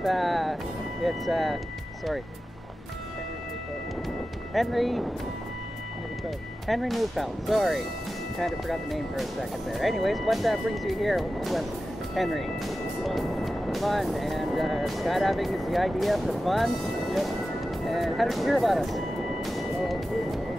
with, uh, it's, uh, sorry, Henry, Henry Neufeld, sorry. Kind of forgot the name for a second there. Anyways, what uh, brings you here with Henry? Fun. And uh, skydiving is the idea for fun? Yep. And how did you hear about us? Good.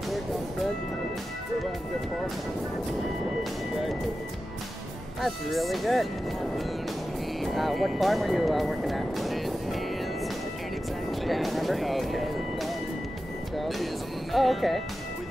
Work on good. Good on good. That's really good. Uh, what farm were you uh, working at? Can't remember? Oh, okay. Oh, okay.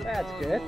That's good.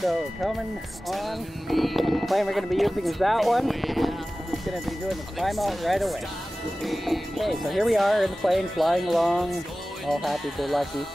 So coming on, the plane we're going to be using is that one. It's going to be doing the climb out right away. Okay, so here we are in the plane flying along, all happy, go lucky.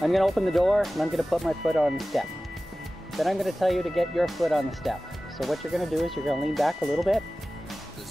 I'm going to open the door and I'm going to put my foot on the step. Then I'm going to tell you to get your foot on the step. So what you're going to do is you're going to lean back a little bit.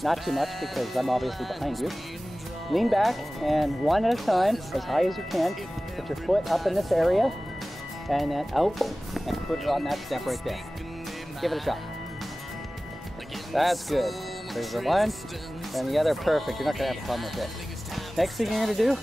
Not too much because I'm obviously behind you. Lean back and one at a time, as high as you can, put your foot up in this area and then out and put it on that step right there. Give it a shot. That's good. There's the one and the other perfect. You're not gonna have a problem with it. Next thing you're gonna do,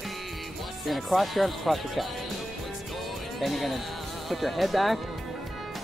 you're gonna cross your arms across your chest. Then you're gonna put your head back,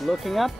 looking up,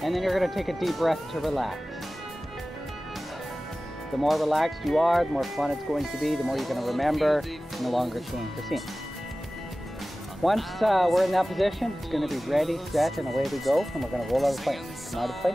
and then you're gonna take a deep breath to relax. The more relaxed you are, the more fun it's going to be, the more you're going to remember, and the longer it's going to seem. Once uh, we're in that position, it's going to be ready, set, and away we go, and we're going to roll out of plane. Come out of plane.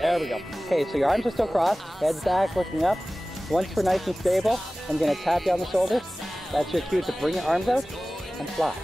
There we go. Okay, so your arms are still crossed, head's back, looking up. Once we're nice and stable, I'm going to tap you on the shoulders. That's your cue to bring your arms out and fly.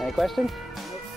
Any questions?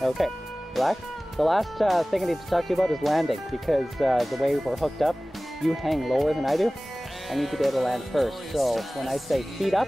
Okay, relax. The last uh, thing I need to talk to you about is landing because uh, the way we're hooked up, you hang lower than I do. I need to be able to land first. So when I say feet up,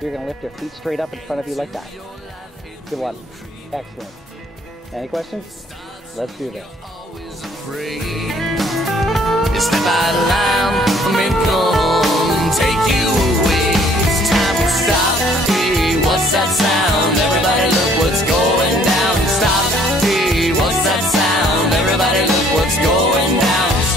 you're going to lift your feet straight up in front of you like that. Good one. Excellent. Any questions? Let's do this.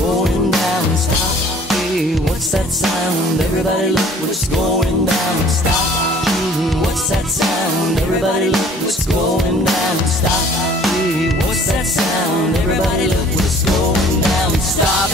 Going down. Stop, hey, what's that sound? Everybody look what's going down. Stop, children, what's that sound? Everybody look what's going down. Stop, hey, what's that sound? Everybody look what's going down. Stop,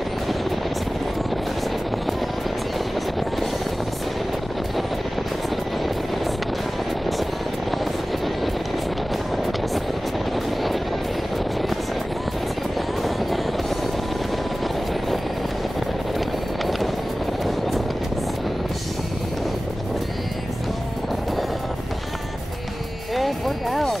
And we're down.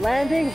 Landing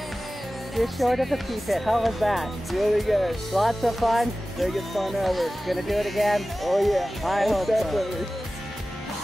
just short of the pea pit. How was that? Really good. Lots of fun. Biggest fun ever. Gonna do it again. Oh yeah. I Most hope so.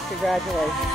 Congratulations.